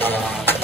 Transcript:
大家。